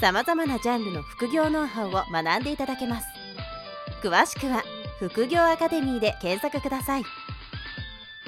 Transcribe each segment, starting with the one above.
さまざまなジャンルの副業ノウハウを学んでいただけます詳しくは副業アカデミーで検索ください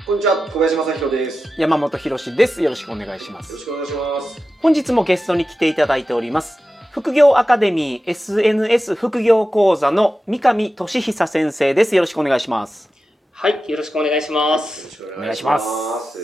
こんにちは、小林正宏です。よ山本博です。よろしくお願いしますろ。しくお願いします。本日もゲストに来ていただいております。副業アカデミー SNS 副業講座の三上俊久先生です。よろしくお願いします。はい、よろしくお願いしまよろす。しくお願いします。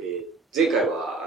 えー前回は、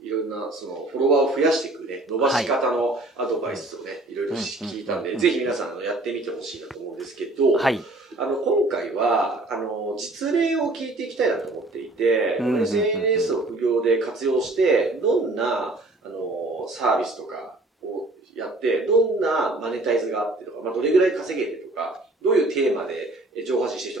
いろんな、その、フォロワーを増やしていくね、伸ばし方のアドバイスをね、いろいろ聞いたんで、うんぜひ皆さん、やってみてほしいなと思うんですけど、はい。あの、今回は、あの、実例を聞いていきたいなと思っていて、うん SNS を副業で活用して、どんな、あの、サービスとかをやって、どんなマネタイズがあってとか、まあ、どれぐらい稼げてとか、どういうテーマでえ情報発信してる人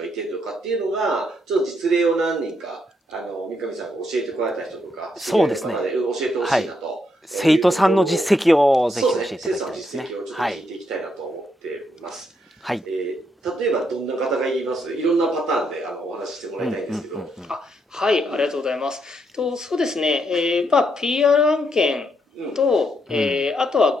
がいてとかっていうのが、ちょっと実例を何人か、あの、三上さんが教えてこられた人とか、そうですね教えてほしいなと。生徒さんの実績をぜひ教えていただきたいですね生徒さんの実績をちょっ。とはい。聞いていきたいなと思ってます。はい。えー例えばどんな方が言います？いろんなパターンであのお話ししてもらいたいんですけど。うんうんうんうんはい、ありがとうございます。とそうですね、えー、まあ、PR 案件うんと、えーあとは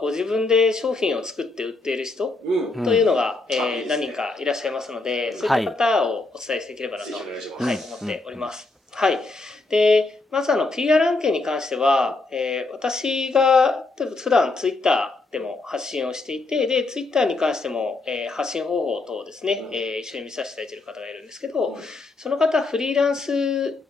ご自分で商品を作って売っている人うん。うんというのが、うんえー何人かいらっしゃいますので、そういった方をお伝えしていければなと、ぜひお願いします。はい、うん思っております。はい。で、まずあの、PR 案件に関しては、えー私が、例えば普段ツイッターでも発信をしていて、で、ツイッターに関しても、えー発信方法等をですね、うんえー一緒に見させていただいている方がいるんですけど、その方フリーランス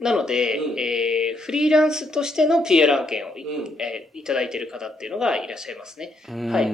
なので、うん。えーフリーランスとしての PR 案件をい,、うん。えーいただいている方っていうのがいらっしゃいますね。うん。はい。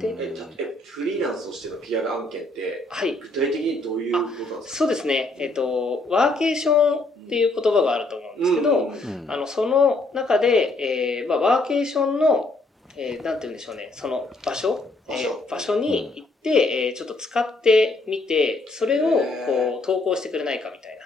ででえ、たえ、フリーランスとしての PR 案件って、はい。具体的にどういうことなんですか？そうですね。えっ、と、ワーケーションっていう言葉があると思うんですけど、うん。うん。あの、その中で、えーまあ、ワーケーションの、えーなんて言うんでしょうね、その場所、場所。えー場所に行って、えーちょっと使ってみて、それを、こう、投稿してくれないかみたいな。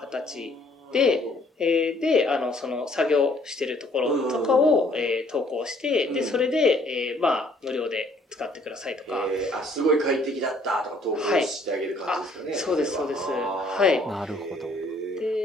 形で、えーで、あの、その作業してるところとかを、えー投稿して、で、うん。それで、えーまあ、無料で使ってくださいとか、えー。あ、すごい快適だったとか投稿してあげる感じですかね。はい。あそうですそうです。は。い。なるほど。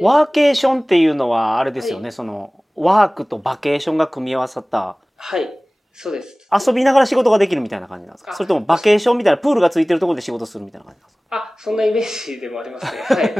ワーケーションっていうのはあれですよね、はい。そのワークとバケーションが組み合わさった。はい、そうです。遊びながら仕事ができるみたいな感じなんですか？あそれともバケーションみたいなプールがついてるところで仕事するみたいな感じなんですか？あ、そんなイメージでもありますね。はい。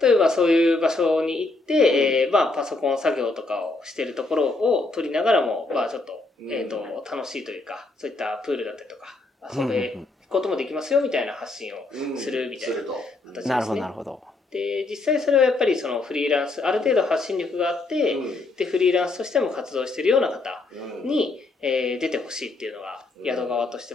例えばそういう場所に行って、えーまあパソコン作業とかをしてるところを撮りながらも、まあちょっと、うんえっ、と、楽しいというか、そういったプールだったりとか、遊うん。べることもできますよみたいな発信をうんするみたいな形ですね。なるほどなるほど。で、実際それはやっぱりそのフリーランス、ある程度発信力があって、うん。で、フリーランスとしても活動しているような方うん。に、えー出てほしいっていうのが宿側として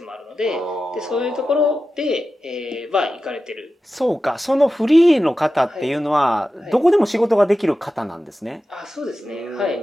もあるので、あーで、そういうところで、えー、は行かれてる。そうか。そのフリーの方っていうのは、はい。どこでも仕事ができる方なんですね。あ、そうですね。うん。はい。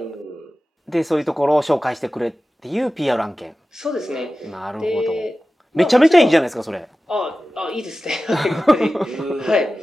でそういうところを紹介してくれっていう PR 案件。そうですね。なるほど。でめちゃめちゃいいじゃないですかそれ。あ、あ、いいですね。はい。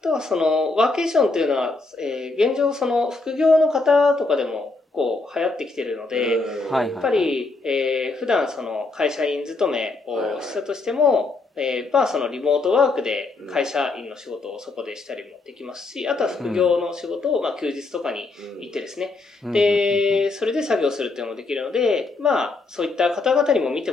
あとはその、ワーケーションっていうのは、えー現状その、副業の方とかでも、こう、流行ってきてるので、やっぱり、えー普段その、会社員勤めをしたとしても、えーまあそのリモートワークで会社員の仕事をそこでしたりもできますし、あとは副業の仕事を、まあ休日とかに行ってですね、で、それで作業するっていうのもできるので、まあ、そういった方々にも見て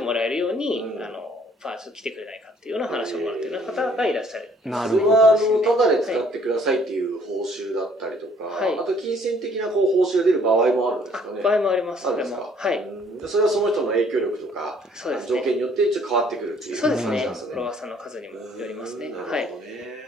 もらえるように、うん。あの、まあ、ちょっと来てくれないかっていうような話をもらっているような方がいらっしゃる。そなるほどれはあの、ただで使ってくださいっていう報酬だったりとか、はいあと金銭的なこう報酬が出る場合もあるんですかね。場合もあります、それあるんですか？もはい。うんそれはその人の影響力とか、そうですね。条件によってちょっと変わってくるっていうそうですね。感じなんですね。フォロワーさんの数にもよりますね。うんなるほどはい。ね。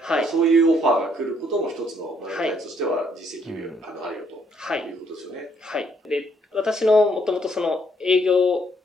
はいそういうオファーが来ることも一つのマネタイはいズとしては実績うんあのあるよとはいい。うことですよね。はい。で、私のもともとその営業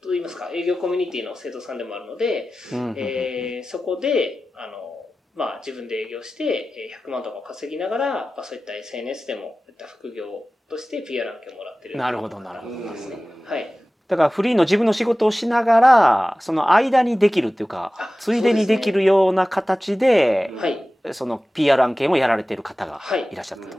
といいますか、営業コミュニティの生徒さんでもあるので、うんえーそこで、あの、まあ自分で営業して、えー100万とか稼ぎながら、まあそういった SNS でも、そういった副業として PR 案件をもらってる。なるほどなるほどですねうん。はい。だからフリーの自分の仕事をしながらその間にできるっていうかあついでにできるような形ではい。その PR 案件をやられている方がはいいらっしゃったと、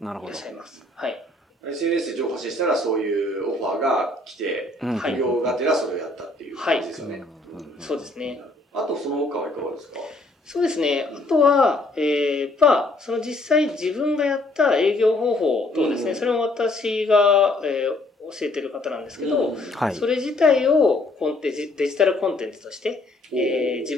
なるほどいらっしゃいます。はい。SNS で情報発信したらそういうオファーが来て、企業がてらそれをやったっていう感じですよね。うん。そうですね。あとその他はいかがですか？そうですね。あとは、えー、まあ、その実際自分がやった営業方法とですね、うん。それも私が、えー教えてる方なんですけど、うん。はい。それ自体をコンテジデジタルコンテンツとして、えー自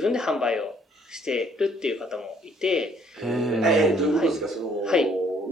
分で販売をしてるっていう方もいて、えー、どういうことですか、その、はい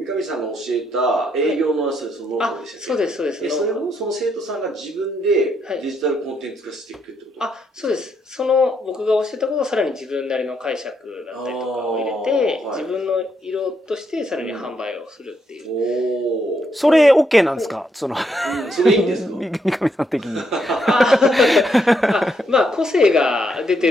三上さんが教えた営業のそのノウハあウでしたっ、け？そうです、そうです。え、それをその生徒さんが自分ではい。デジタルコンテンツ化していくってこと？あ、そうです。その僕が教えたことをさらに自分なりの解釈だったりとかを入れて、はい。自分の色としてさらに販売をするっていう。おー。それ OK なんですか？そのうんそれいいんですか？三上さん的に。あまあ、個性が出て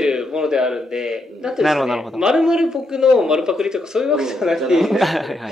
るものであるんで、なんていうんですかね。なるほどなる僕の丸パクリとかそういうわけじゃなくて、うん。はいは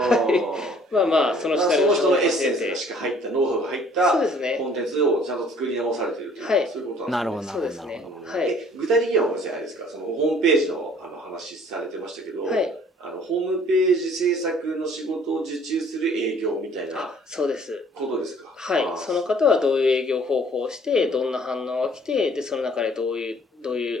い まあまあ、そのその人のエッセンスがしか入った、ノウハウが入ったそうですねコ。ンテンツをちゃんと作り直されてるっていう、はいそういうことなるなんですね。ほどなるほどそうですねなるほど。はい。え具体的にはごめんなさい、あれですか、そのホームページのあの話されてましたけど、はい。あの、ホームページ制作の仕事を受注する営業みたいなあ、そうです。ことですか？はいあ。その方はどういう営業方法をして、どんな反応が来て、で、その中でどういう、どうい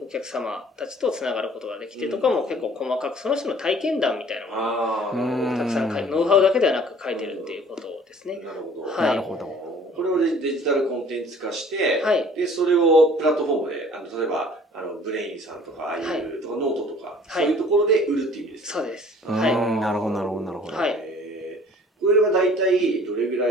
うお客様たちと繋がることができてとかも結構細かく、その人の体験談みたいなのああ、うん。をたくさん書いノウハウだけではなく書いてるっていうことですね。なるほど。はい。なるほど。これをデデジタルコンテンツ化して、はい。で、それをプラットフォームで、あの、例えば、あの、ブレインさんとか、ああい。う、はいとか、ノートとか、はい。そういうところで売るっていう意味ですか？そうです。うん。はい。なるほどなるほどなるほど、はい。えー。これは大体、どれぐら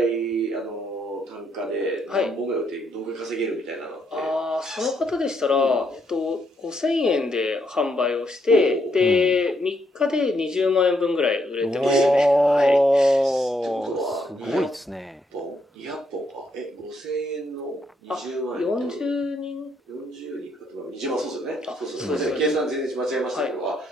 い、あの、単価で、はい何本ぐらい売って、どんぐらい稼げるみたいなのって。ああ、その方でしたら、うんえっと、5000円で販売をしてお、ーで、3日で20万円分ぐらい売れてますね。はい。おーすごいですね本 ?200 本か。え、5000円のあ20万円。40人？40人かとか、20万そうですよね。あそうそうそうです計算全然間違えましたけど、あ、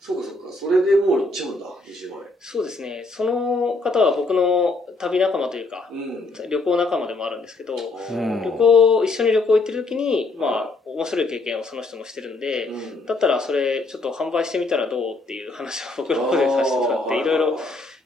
そうかそうか。それでもういっちゃうんだ、20万そうですね。その方は僕の旅仲間というか、円。うん。旅行仲間でもあるんですけど、うん旅行、一緒に旅行行ってる時に、まあ、面白い経験をその人もしてるんで、うんだったらそれちょっと販売してみたらどうっていう話を僕の方でさせてもらって、いろいろ、、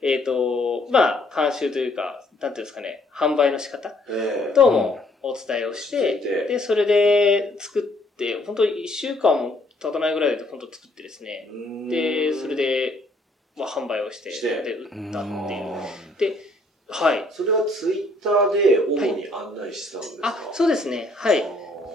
えっ、と、まあ、監修というか、なんていうんですかね、販売の仕方？ええ。等もお伝えをして、してで、それで作って、本当一週間も経たないぐらいで本当作ってですね、うん。で、それ、で、まあ、販売をして、して。で、売ったっていう。うん。で、はい。それはツイッターで主に案内してたんですか、あ、そうですね。はい。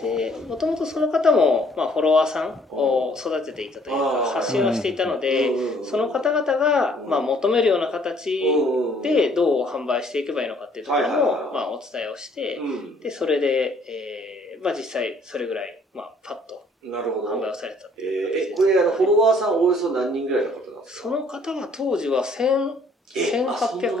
で、もともとその方も、まあ、フォロワーさんを育てていたというか、発信をしていたので、うんその方々が、まあ、求めるような形うんでどう販売していけばいいのかっていうところもまあ、お伝えをして、うん。で、それで、えー、まあ、実際、それぐらい、まあ、パッとなるほど。販売をされたってえーこれ、あの、フォロワーさんおよそ何人ぐらいの方なんですか？その方は当時は1000、えあそんなもん。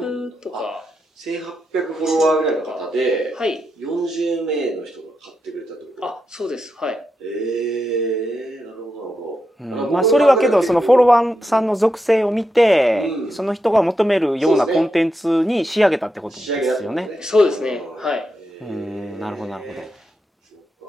1800とか、1800フォロワーぐらいの方で、はい。40名の人が買ってくれたってこと？あ、そうです。はい。ええなるほど、なるほど。まあ、それはけどそのフォロワーさんの属性を見て、うん。その人が求めるようなコンテンツに仕上げたってことですよね。そうですね。はい。うーん。なるほどなるほど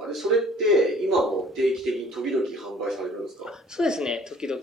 ど。あれ、それって、今も定期的に時々販売されるんですか？そうですね、時々。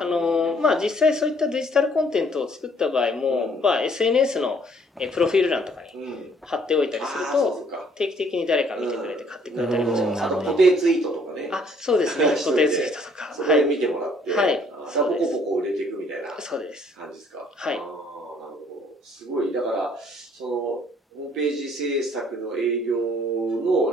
あのーまあ、実際そういったデジタルコンテンツを作った場合も、うんまあ、SNS のえープロフィール欄とかにうん。貼っておいたりすると、そうか。定期的に誰か見てくれて買ってくれたりもしますあの、なるほどので。固定ツイートとかね。あ、そうですね、固定ツイートとか。そはい。れ見てもらって、はいあそうですポコポコ売れていくみたいなそうです。感じですか？はいなるほど。すごい。だから、その、ホームページ制作の営業の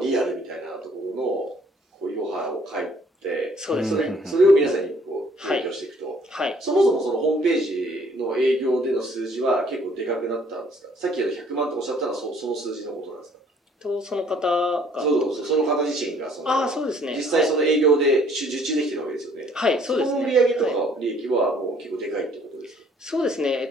リアルみたいなところの、こう、いろはを書いて、そうですね。それ、それを皆さんにこう、提供していくと。はい。そもそもそのホームページの営業での数字は結構でかくなったんですか？さっきの100万とおっしゃったのはそその数字のことなんですか？と、その方が。そうそうそう、その方自身がその、ああ、そうですね。実際その営業で受注できてるわけですよね。はい、はいそうですね。の売上とかはい利益はもう結構でかいってことですか？そうですね。えっ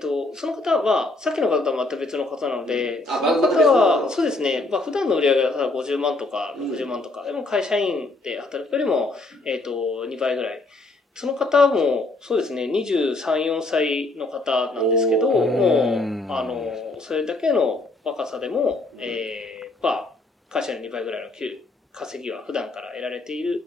と、その方は、さっきの方とはまた別の方なので、あその方は、方そうですね。まあ、普段の売り上げはただ50万とかうん60万とか、でも会社員で働くよりも、えっと、2倍ぐらい。その方も、そうですね、23、4歳の方なんですけど、もう、あの、それだけの若さでも、えー、まあ、会社の2倍ぐらいの給稼ぎは普段から得られている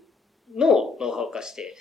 のをノウハウ化して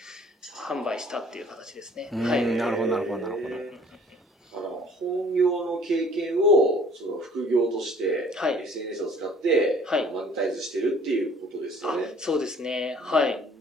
販売したっていう形ですね。うんはい。なるほどなるほどなるほどえーあの本業の経験をその副業として、はい SNS を使って、はいマネタイズしてるっていうことですよあね。そうですね。はい。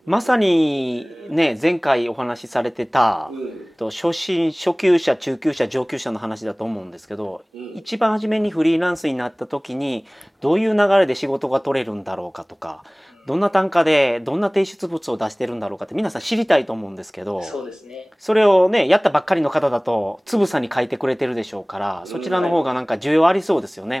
まさにね前回お話しされてたうんと初心初級者中級者上級者の話だと思うんですけどうん一番初めにフリーランスになった時にどういう流れで仕事が取れるんだろうかとかどんな単価でどんな提出物を出してるんだろうかって皆さん知りたいと思うんですけどそうですね。それをねやったばっかりの方だとつぶさに書いてくれてるでしょうからそちらの方がなんか需要ありそうですよね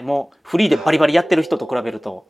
もうフリーでバリバリやってる人と比べると。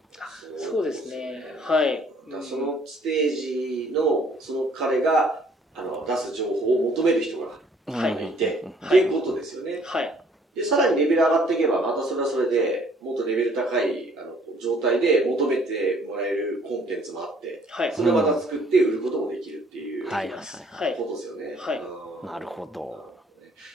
そうですね。はい。だそのステージの、その彼が、あの、出す情報を求める人がはいいて、うんっていうことですよね。はい。で、さらにレベル上がっていけば、またそれはそれで、もっとレベル高い、あの、状態で求めてもらえるコンテンツもあって、はい。それをまた作って売ることもできるっていう、はいはいはいはい。ことですよね。はいうんなるほど。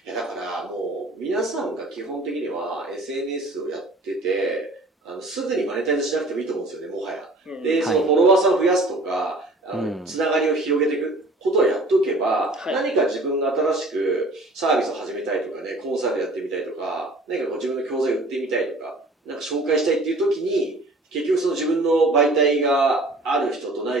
いや、だからもう、皆さんが基本的には SNS をやってて、あの、すぐにマネタイズしなくてもいいと思うんですよね、もはや。うんで、はいそのフォロワーさんを増やすとか、あの、うんつながりを広げていくことをやっとけば、はい何か自分が新しくサービスを始めたいとかね、コンサルやってみたいとか、何かこう自分の教材売ってみたいとか、なんか紹介したいっていう時に、結局その自分の媒体がある人とない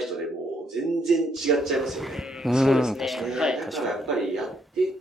人でもう全然違っちゃいますよね。うんそうですね。確かにはい。だからやっぱりやって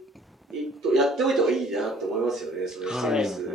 やっておいた方がいいなと思いますよね、そのはい SNS の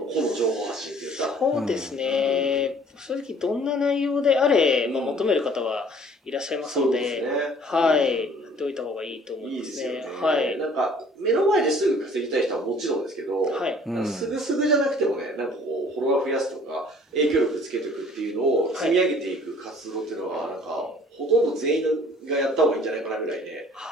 この情報発信っていうか。そうですね。正直どんな内容であれ、まあ、求める方はいらっしゃいますので、そうですねはい。やっておいた方がいいと思いいいまですね。。ねはい。なんか、目の前ですぐ稼ぎたい人はもちろんですけど、はい。うんすぐすぐじゃなくてもね、なんかこう、フォロワー増やすとか、影響力つけていくっていうのを積み上げていく活動っていうのは、なんか、ほとんど全員がやった方がいいんじゃないかなぐらいね、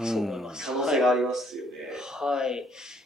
うんそう思います。可能性がありますよね。はい。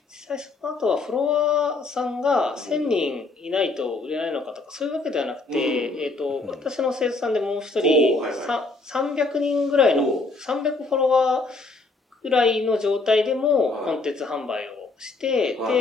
実際その後はフォロワーさんが1000人いないと売れないのかとか、そういうわけではなくて、うんえっ、と、ん私の生徒さんでもう一お人、ーはいはい。さ300人ぐらいのお、300フォロワーぐらいの状態でもはい。コンテンツ販売をして、はい。で、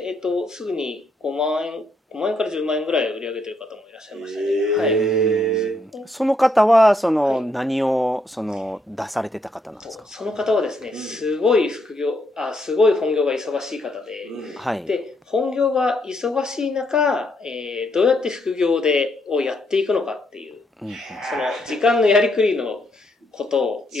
えっ、と、すぐに5万円、5万円から10万円ぐらい売り上げてる方もいらっしゃいましたね。はい。その方はそのはい何をその出されてた方なんですか？その方はですね、うんすごい副業、あ、すごい本業が忙しい方で、うんはい。で、本業が忙しい中、えーどうやって副業で、をやっていくのかっていう、うんその時間のやりくりのことをい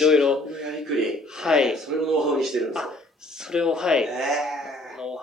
ろいろ、そのやりくり。はいそれをノウハウにしてるんですよ。それを、はい、えノ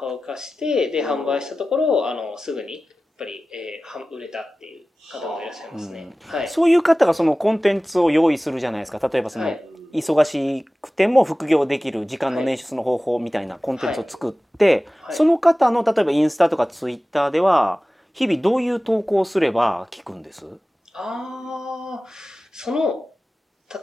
ウハウ化して、で、うん。販売したところ、あの、すぐに、やっぱり、えーは売れたっていう方もいらっしゃいますね。はい。そういう方がそのコンテンツを用意するじゃないですか。例えばその、はい。忙しくても副業できる時間の捻出の方法みたいなコンテンツを作って、はい。その方の例えばインスタとかツイッターでは日々どういう投稿をすれば聞くんです？ああ、その、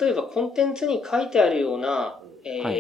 例えばコンテンツに書いてあるような、えーはい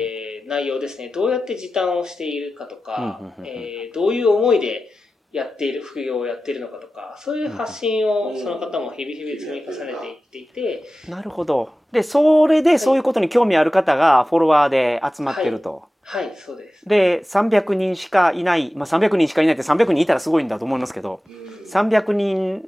内容ですね。どうやって時短をしているかとかえーどういう思いでやっている、副業をやっているのかとか、そういう発信をうんその方も日々日々積み重ねていっていて、なるほど。でそれでそういうことに興味ある方がフォロワーで集まってると。はい、そうです。で300人しかいない、まあ、300人しかいないって300人いたらすごいんだと思いますけどうん300人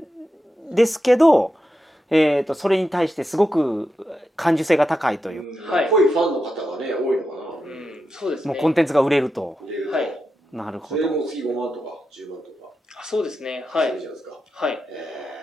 ですけど、えー、とそれに対してすごく感受性が高いという、うんはい濃いファンの方がね、多いのかな。うん、そうですね。もうコンテンツが売れると。売れるとはいなるほそれ。も月5万とか10万とか。あそうですね。はいする。じゃないですか。はい。えー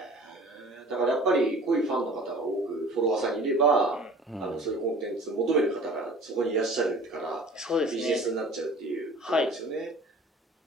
だからやっぱり濃いファンの方が多くフォロワーさんにいれば、うんあの、そういうコンテンツ求める方がそこにいらっしゃるから、そうですねビジネス。になっちゃうっていうことはいですよね。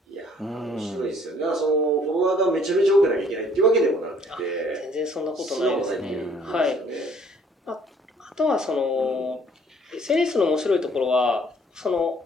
い、やー、うん面白いですよね。だからその、フォロワーがめちゃめちゃ多くなきゃいけないっていうわけでもなくて、全然そんなことないですね。うんはい。あとはその、SNS の面白いところは、その、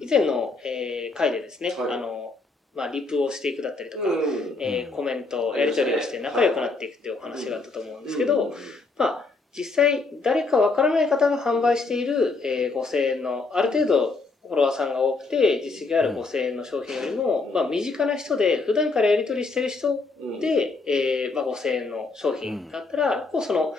以前の、えー回でですね、はい。あの、まあ、リプをしていくだったりとか、うん。えーコメント、やり取りをして仲良くなっていくっていうお話があったと思うんですけど、まあ、実際、誰かわからない方が販売している、えー5000円の、ある程度、フォロワーさんが多くて、実績がある5000円の商品よりも、まあ、身近な人で、普段からやり取りしてる人うん、で、えーまあ、5000円の商品があったら、こうその、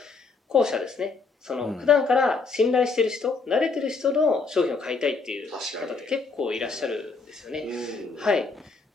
後者ですね。その、うん普段から信頼してる人、慣れてる人の商品を買いたいっていう方って結構いらっしゃるんですよね。うん、はい。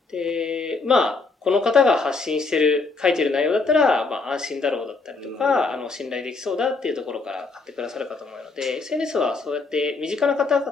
で、まあ、この方が発信してる、書いてる内容だったら、まあ安心だろうだったりとか、うんあの、信頼できそうだっていうところから買ってくださるかと思うので、SNS はそうやって身近な方々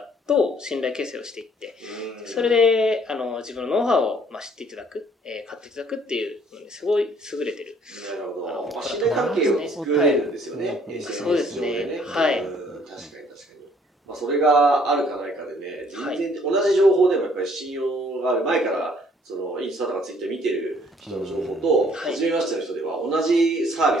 と信頼形成をしていって、うんそれで、あの、自分のノウハウを、まあ、知っていただく、えー買っていただくっていうのにすごい優れてる。なるほど。まあ、信頼関係を作れるんですよね。そうですねはいうん確かに確かに。まあ、それがあるかないかでね、全然同じ情報でもやっぱり信用がある前から、その、インスタとかツイッター見てる人の情報と、はい初めましての人では同じサービ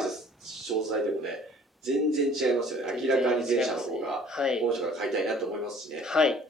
ス、詳細でもね、全然違いますよね。明らかに前者の方が、はいこ。の人が買いたいなと思いますしね。はい。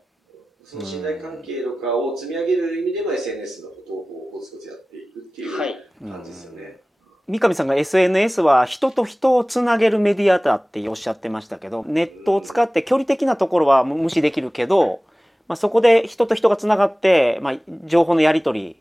その信頼関係とかを積み上げる意味でも SNS のことをこうコツコツやっていくっていうはい。感じですよね。三上さんが SNS は人と人をつなげるメディアだっておっしゃってましたけどネットを使って距離的なところは無視できるけど、まあ、そこで人と人がつながって、まあ、情報のやり取り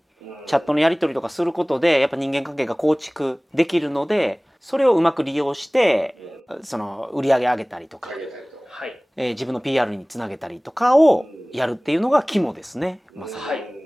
チャットのやり取りとかすることでやっぱ人間関係が構築できるのでそれをうまく利用してその売り上げ上げたりとか。はい。えー自分の PR につなげたりとかをやるっていうのが肝ですねまさに。はいうん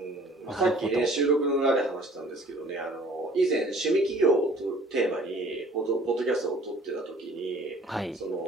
さっきね、収録の裏で話したんですけどね、あの、以前、趣味企業をテーマに、ポッドポッドキャストを撮ってた時に、はい。その、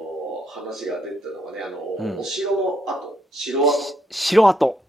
話が出たのがね、あの、うん。お城の跡、城跡。城跡。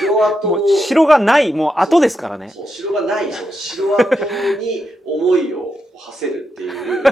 城跡。城がないもう跡ですからね。そう、城がない、その城跡に思いを馳せるっていう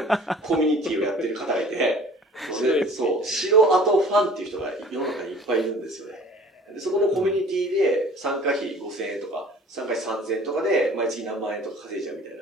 コミュニティをやってる方がいて、それそう、城跡ファンっていう人が世の中にいっぱいいるんですよね。でそこのコミュニティで参加費5000円とか、参加費3000円とかで毎月何万円とか稼いじゃうみたいな。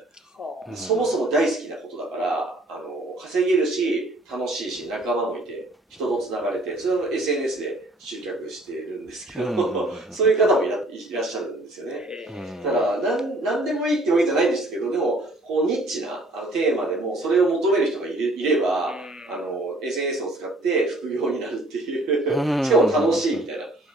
うん。そもそも大好きなことだから、あの、稼げるし、楽しいし、仲間もいて、人と繋がれて、それを SNS で集客してるんですけど、うん そういう方もいらいらっしゃるんですよね。え。ーだから、なん、なんでもいいってわけじゃないんですけど、でも、こう、ニッチなあのテーマでも、それを求める人がいれいれば、うん。あの、SNS を使って副業になるっていう。う、ん。しかも楽しいみたいな。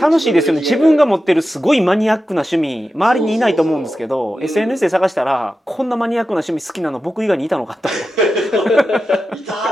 楽しいですよね。自分がも持ってるすごいマニアックな趣味、周りにいないと思うんですけど、SNS で探したら、こんなマニアックな趣味好きなの僕以外にいたのかと。いた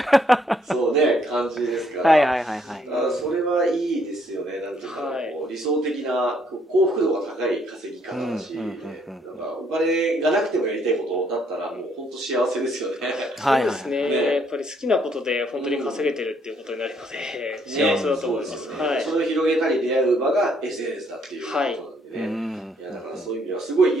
そうね、感じですから。はいはいはいはい。あそれはいいですよね。なんていうか、はい理想的な幸福度が高い稼ぎ方だし、うんうんねうんうんなんかお金がなくてもやりたいことだったらもう本当幸せですよね。はいはいそうですねねやっぱり好きなことで本当に稼げてるっていうことになるので、幸せだと思います。ねはい。それを広げたり出会う場が SNS だっていうことなんでうね。んい、や、だからそういう意味ではすごいい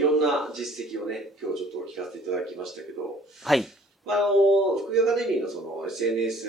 ろんな実績をね、今日ちょっと聞かせていただきましたけど、はい。まあ、あの、副業アカデミーのその SNS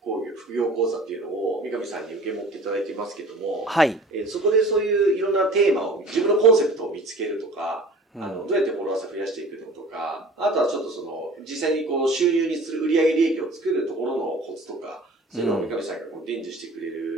講義、副業講座っていうのを三上さんに受け持っていただいてますけども、はい。えーそこでそういういろんなテーマを、自分のコンセプトを見つけるとか、あの、うんどうやってフォロワーさん増やしていくのとか、あとはちょっとその、実際にこう収入にする売上利益を作るところのコツとか、そういうのを三上さんがこう伝授してくれる、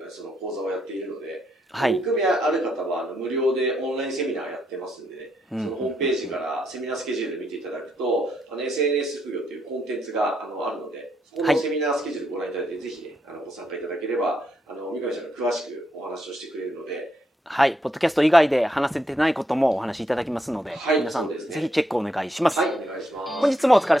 その講座をやっているので、はい。興味ある方はあの無料でオンラインセミナーやってますんでね、うん。そのホームページからセミナースケジュール見ていただくと、あの SNS 副業っていうコンテンツがあのあるので、そこはい。のセミナースケジュールご覧いただいて、ぜひね、あのご参加いただければ、あの、三上さんが詳しくお話をしてくれるので、はい。ポッドキャスト以外で話せてないこともお話しいただきますので、はい皆さん、ねぜひチェックお願いします。はい、お願いします。本日もお疲れ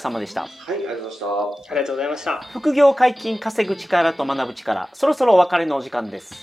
様でした。はい、ありがとうございました。ありがとうございました。副業解禁稼ぐ力と学ぶ力、そろそろお別れのお時間です。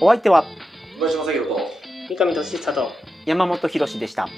お相手は小林正宏と、三上俊久と、山本博史でした。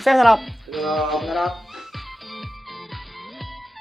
さよなら。さよならさよなら。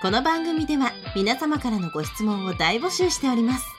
この番組では皆様からのご質問を大募集しております。